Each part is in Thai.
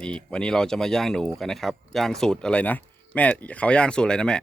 นี่วันนี้เราจะมาย่างหนูกันนะครับ ย่างสูตรอะไรนะ แม่เขาย่างสูตรอะไรนะแม่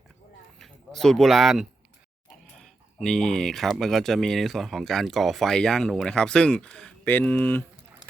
สูตรโบราณ นี่ครับมันก็จะมีในส่วนของการก่อไฟย่างหนูนะครับ ซึ่งเป็น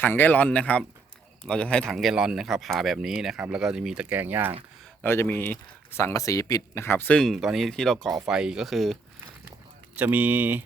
ถังแกลลอนนะครับ เราจะใช้ถังแกลลอนนะครับผ่าแบบนี้นะครับ แล้วก็จะมีตะแกรงย่าง แล้วก็จะมีสังกะสีปิดนะครับ ซึ่งตอนนี้ที่เราก่อไฟก็คือ จะมี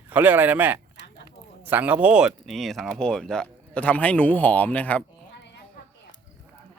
เขาเรียกอะไรนะแม่ สังข้าวโพดนี่สังข้าวโพดจะจะทำให้หนูหอมนะครับ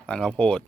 สังข้าวโพด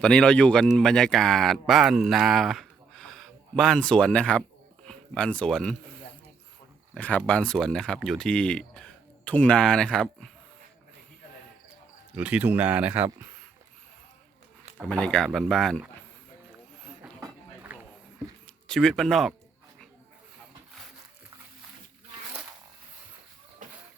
ตอนนี้เราอยู่กันบรรยากาศบ้านนาบ้านสวนนะครับ บ้านสวนนะครับ บ้านสวนนะครับ อยู่ที่ทุ่งนานะครับ อยู่ที่ทุ่งนานะครับบรรยากาศบ้านๆชีวิตบ้านนอก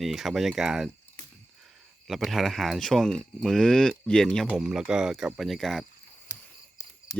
นี่ครับบรรยากาศรับประทานอาหารช่วงมื้อเย็นครับผม แล้วก็กับบรรยากาศ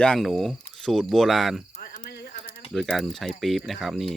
ย่างหนูสูตรโบราณ โดยการใช้ปี๊บนะครับ นี่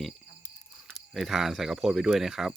ได้ทานใส่กระโพดไปด้วยนะครับ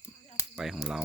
ไฟของเรา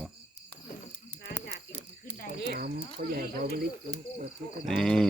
น้ำเขาใหญ่เขาไม่ลิกเปิดพิสดารนี่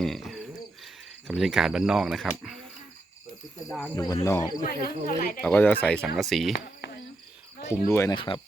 กับบรรยากาศบ้านนอกนะครับ เปิดพิสดารอยู่บ้านนอก เราก็จะใส่สังกะสีคุมด้วยนะครับ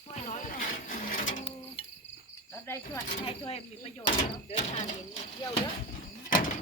ช่วยให้ช่วยมีประโยชน์เนอะเดินทางเห็นเที่ยวเยอะ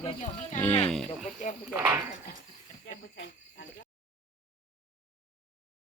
ประโยชน์นี่นะนี่ เดี๋ยวไปแจ้งประโยชน์แจ้งผู้ชาย